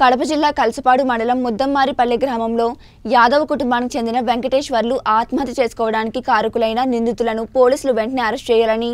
కడప జిల్లా కలసపాడు మండలం ముద్దమ్మారిపల్లి గ్రామంలో యాదవ కుటుంబానికి చెందిన వెంకటేశ్వర్లు ఆత్మహత్య చేసుకోవడానికి కారకులైన నిందితులను పోలీసులు వెంటనే అరెస్ట్ చేయాలని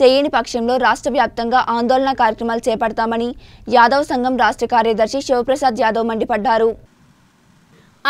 చేయని పక్షంలో రాష్ట్ర వ్యాప్తంగా ఆందోళన కార్యక్రమాలు చేపడతామని యాదవ్ సంఘం రాష్ట్ర కార్యదర్శి శివప్రసాద్ యాదవ్ మండిపడ్డారు.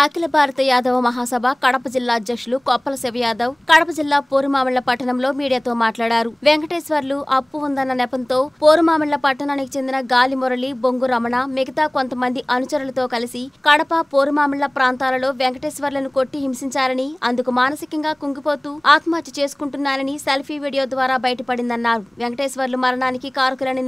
అఖిల భారత యాదవ మహాసభ కడప జిల్లా అధ్యక్షులు కొప్పల శివ యాదవ్ కడప జిల్లా పోరుమామిళ్ళ పట్టణంలో మీడియాతో మాట్లాడారు. వెంకటేశ్వర్లు అప్పు ఉందన్న నెపంతో పోరుమామిళ్ళ పట్టణానికి చెందిన గాలి మురళి బొంగు రమణ మిగతా కొంతమంది అనుచరులతో కలిసి కడప పోరుమామిళ్ళ ప్రాంతాలలో వెంకటేశ్వర్లను కొట్టి హింసించారని అందుకు మానసికంగా కుంగిపోతూ ఆత్మహత్య చేసుకుంటున్నారని సెల్ఫీ వీడియో ద్వారా బయటపడిందన్నారు. వెంకటేశ్వర్లు మరణానికి కారకులైన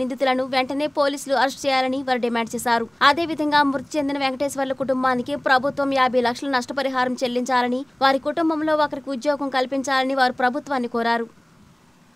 నిందితులను వెంటనే పోలీసులు అరెస్ట్ చేయాలని వారు డిమాండ్ చేశారు. అదేవిధంగా మృతి చెందిన వెంకటేశ్వర్ల కుటుంబానికి ప్రభుత్వం యాభై లక్షల నష్టపరిహారం చెల్లించాలని వారి కుటుంబంలో ఒకరికి ఉద్యోగం కల్పించాలని వారు ప్రభుత్వాన్ని కోరారు.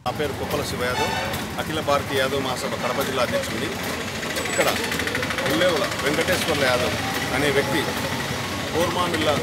నా పేరు కుప్పల శివ యాదవ్ అఖిల భారతీయ యాదవ్ మహాసభ కడప జిల్లా అధ్యక్షుడి ఇక్కడ ఉల్లేవుల వెంకటేశ్వర్ల యాదవ్ అనే వ్యక్తి కోర్మామిల్లా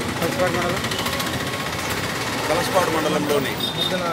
కలసపాడు మండలంలోని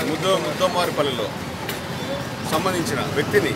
ముద్దో ముద్దమారిపల్లిలో సంబంధించిన వ్యక్తిని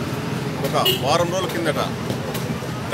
ఒక వారం రోజుల కిందట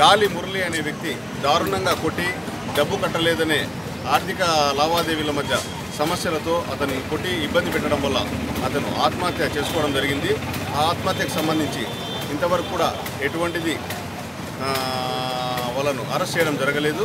గాలి మురళి అనే వ్యక్తి దారుణంగా కొట్టి డబ్బు కట్టలేదనే ఆర్థిక లావాదేవీల మధ్య సమస్యలతో అతన్ని కొట్టి ఇబ్బంది పెట్టడం వల్ల అతను ఆత్మహత్య చేసుకోవడం జరిగింది. ఆ ఆత్మహత్యకు సంబంధించి ఇంతవరకు కూడా ఎటువంటిది వాళ్ళను అరెస్ట్ చేయడం జరగలేదు.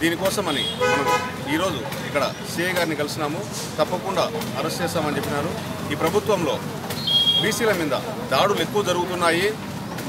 దీనికోసమని మనం ఈరోజు ఇక్కడ సిఐ గారిని కలిసినాము. తప్పకుండా అరెస్ట్ చేస్తామని చెప్పినారు. ఈ ప్రభుత్వంలో బీసీల మీద దాడులు ఎక్కువ జరుగుతున్నాయి.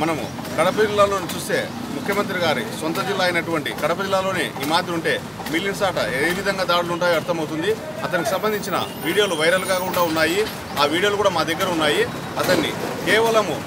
మనము కడప జిల్లాలో చూస్తే ముఖ్యమంత్రి గారి సొంత జిల్లా అయినటువంటి కడప జిల్లాలోనే ఈ మాదిరి ఉంటే మిలియన్ సాట ఏ విధంగా దాడులు ఉంటాయో అర్థమవుతుంది. అతనికి సంబంధించిన వీడియోలు వైరల్గా కూడా ఉన్నాయి. ఆ వీడియోలు కూడా మా దగ్గర ఉన్నాయి. అతన్ని కేవలము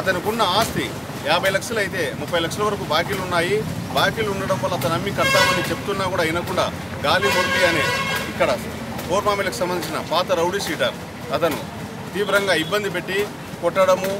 అతనికున్న ఆస్తి యాభై లక్షలు అయితే ముప్పై లక్షల వరకు బాకీలు ఉన్నాయి. బాకీలు ఉండడం వల్ల అతను అమ్మి కడతామని చెప్తున్నా కూడా వినకుండా గాలి మురళి అనే ఇక్కడ కోర్మామిలకు సంబంధించిన పాత రౌడీ షీటర్ అతను తీవ్రంగా ఇబ్బంది పెట్టి కొట్టడము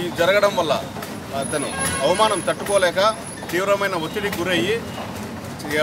ఈ జరగడం వల్ల అతను అవమానం తట్టుకోలేక తీవ్రమైన ఒత్తిడికి గురయ్యి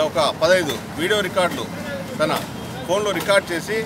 ఒక పదహైదు వీడియో రికార్డులు తన ఫోన్లో రికార్డ్ చేసి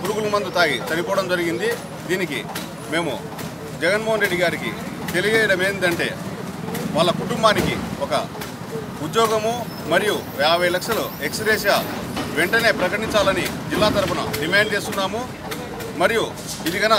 పురుగుల మందు తాగి చనిపోవడం జరిగింది. దీనికి మేము జగన్మోహన్ రెడ్డి గారికి తెలియజేయడం ఏంటంటే వాళ్ళ కుటుంబానికి ఒక ఉద్యోగము మరియు యాభై లక్షలు ఎక్స్రేషియా వెంటనే ప్రకటించాలని జిల్లా తరపున డిమాండ్ చేస్తున్నాము. మరియు ఇదిగన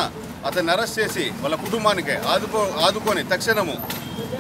అతన్ని అరెస్ట్ చేసి వాళ్ళ కుటుంబానికి ఆదుకో ఆదుకొని తక్షణము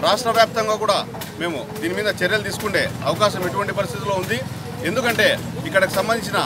రాష్ట్ర వ్యాప్తంగా కూడా మేము దీని మీద చర్యలు తీసుకుంటే అవకాశం ఎటువంటి పరిస్థితిలో ఉంది? ఎందుకంటే ఇక్కడికి సంబంధించిన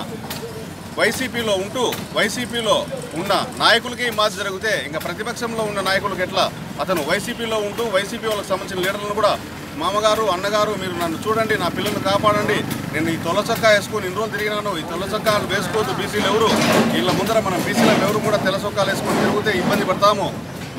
వైసీపీలో ఉంటూ వైసీపీలో ఉన్న నాయకులకి మాది జరిగితే ఇంకా ప్రతిపక్షంలో ఉన్న నాయకులకు ఎట్లా అతను వైసీపీలో ఉంటూ వైసీపీ వాళ్ళకి సంబంధించిన లీడర్లను కూడా మామగారు అన్నగారు మీరు నన్ను చూడండి నా పిల్లల్ని కాపాడండి నేను ఈ తొల వేసుకొని ఇన్ని రోజులు తిరిగినాను. ఈ తొల చొక్కాలు వేసుకోవద్దు. బీసీలు ఎవరు? వీళ్ళ ముందర మనం బీసీల ఎవరు కూడా తెల చొక్కాలు వేసుకొని తిరిగితే ఇబ్బంది పడతాము.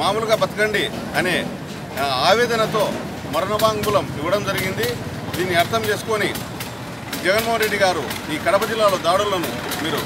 మామూలుగా బతకండి అనే ఆవేదనతో మరణవాంగులం ఇవ్వడం జరిగింది. దీన్ని అర్థం చేసుకొని జగన్మోహన్ రెడ్డి గారు ఈ కడప జిల్లాలో దాడులను మీరు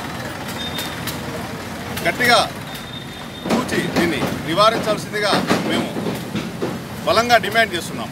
గట్టిగా కూర్చి దీన్ని నివారించాల్సిందిగా మేము బలంగా డిమాండ్ చేస్తున్నాం.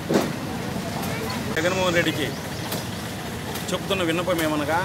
జగన్మోహన్ రెడ్డికి చెప్తున్న విన్నపం ఏమనగా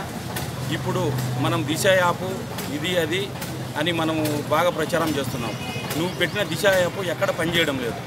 ఇప్పుడు మనం దిశ యాపు ఇది అది అని మనము బాగా ప్రచారం చేస్తున్నాం. నువ్వు పెట్టిన దిశ యాపు ఎక్కడ పనిచేయడం లేదు.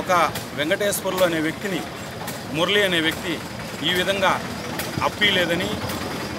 ఒక వెంకటేశ్వర్లు అనే వ్యక్తిని మురళి అనే వ్యక్తి ఈ విధంగా అప్పీ లేదని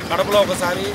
కడపలో ఒకసారి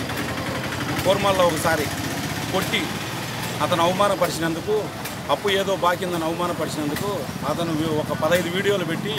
కోర్మాల్లో ఒకసారి కొట్టి అతను అవమానపరిచినందుకు అప్పు ఏదో బాకిందని అవమానపరిచినందుకు అతను ఒక పదహైదు వీడియోలు పెట్టి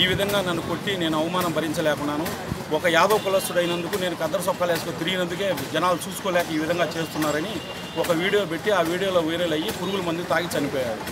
ఈ విధంగా నన్ను కొట్టి నేను అవమానం భరించలేకున్నాను. ఒక యాదవ్ కులస్తుడైనందుకు నేను కద్దరు సొక్కాలు వేసుకొని తిరిగినందుకే జనాలు చూసుకోలేక ఈ విధంగా చేస్తున్నారని ఒక వీడియో పెట్టి ఆ వీడియోలో వైరల్ అయ్యి పురుగుల మంది తాగి చనిపోయాడు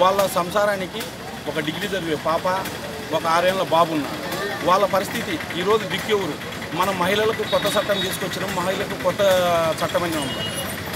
వాళ్ళ సంసారానికి ఒక డిగ్రీ చదివే పాప ఒక ఆరేళ్ళ బాబు ఉన్నారు. వాళ్ళ పరిస్థితి ఈరోజు దిక్కెవరు. మన మహిళలకు కొత్త చట్టం తీసుకొచ్చినాం మహిళలకు కొత్త చట్టమని ఉంది.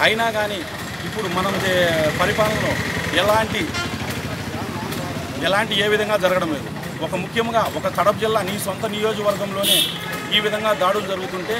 అయినా కానీ ఇప్పుడు మనం పరిపాలనలో ఎలాంటి ఎలాంటి ఏ విధంగా జరగడం లేదు. ఒక ముఖ్యంగా ఒక కడప జిల్లా నీ సొంత నియోజకవర్గంలోనే ఈ విధంగా దాడులు జరుగుతుంటే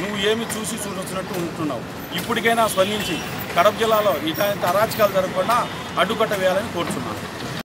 నువ్వు ఏమి చూసి చూడొచ్చినట్టు ఉంటున్నావు? ఇప్పటికైనా స్పందించి కడప జిల్లాలో ఇట్లాంటి అరాచకాలు జరగకుండా అడ్డుకట్ట వేయాలని కోరుతున్నాను